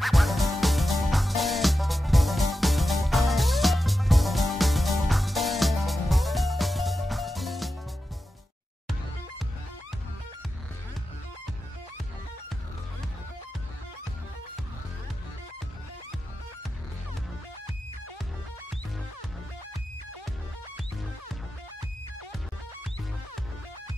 one.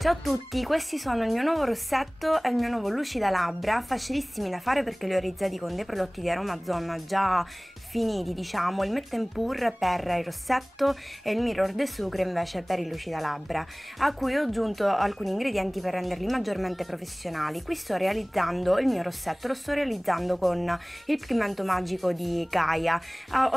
Ciao a tutti, questi sono il mio nuovo rossetto e il mio nuovo lucida labbra, facilissimi da fare perché li ho realizzati con dei prodotti di Aromazone già finiti, diciamo, il Met Pour per il rossetto e il Mirror de Sucre invece per il lucida labbra, a cui ho aggiunto alcuni ingredienti per renderli maggiormente professionali. Qui sto realizzando il mio rossetto, lo sto realizzando con il pigmento magico di Gaia. Ho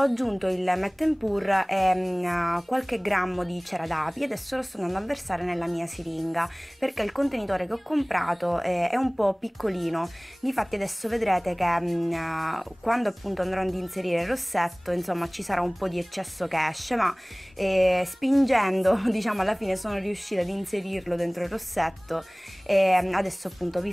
aggiunto il Met Pour e um, qualche grammo di cera d'api e adesso lo sto andando a versare nella mia siringa lunga perché il contenitore che ho comprato è, è un po' piccolino. Difatti adesso vedrete che mh, mm, quando appunto andrò ad inserire il rossetto insomma ci sarà un po' di eccesso che esce ma eh, spingendo diciamo alla fine sono riuscita ad inserirlo dentro il rossetto e mm, adesso appunto vi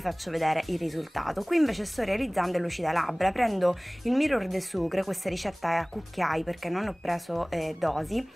faccio vedere il risultato. Qui invece sto realizzando il lucida labbra. Prendo il mirror de sucre questa ricetta è a cucchiai perché non ho preso eh, dosi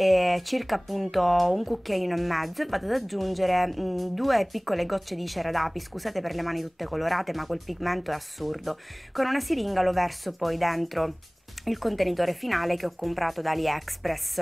eh, circa appunto un cucchiaino e mezzo e vado ad aggiungere mh, mm, due piccole gocce di cera d'api, scusate per le mani tutte colorate ma quel pigmento è assurdo. Con una siringa lo verso poi dentro il contenitore finale che ho comprato da AliExpress.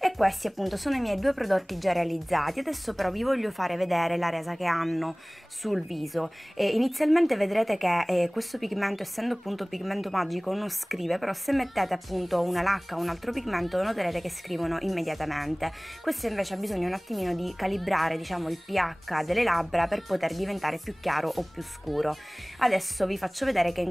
E questi appunto sono i miei due prodotti già realizzati. Adesso però vi voglio fare vedere la resa che hanno sul viso. E inizialmente vedrete che eh, questo pigmento essendo appunto pigmento magico non scrive però se mettete appunto una lacca o un altro pigmento noterete che scrivono immediatamente. Questo invece ha bisogno un attimino di calibrare diciamo il pH delle labbra per poter diventare più chiaro o più scuro. Adesso vi faccio vedere che in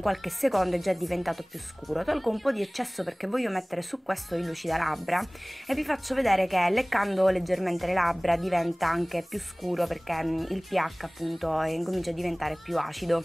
qualche secondo è già diventato più scuro. Tolgo un po' di eccesso perché voglio mettere su questo il lucida labbra e vi faccio vedere che leccando leggermente le labbra diventa anche più scuro perché mm, il pH appunto incomincia a diventare più acido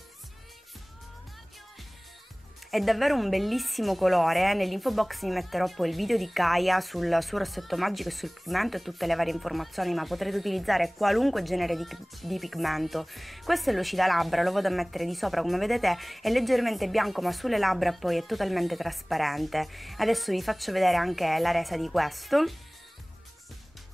è davvero un bellissimo colore, nell'info box vi metterò poi il video di Kaya sul suo rossetto magico e sul pigmento e tutte le varie informazioni, ma potrete utilizzare qualunque genere di, di pigmento. Questo è lucida labbra, lo vado a mettere di sopra, come vedete è leggermente bianco ma sulle labbra poi è totalmente trasparente. Adesso vi faccio vedere anche la resa di questo.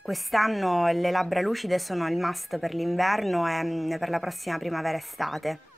Quest'anno le labbra lucide sono il must per l'inverno e mm, per la prossima primavera-estate.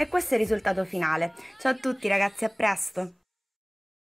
E questo è il risultato finale. Ciao a tutti ragazzi, a presto!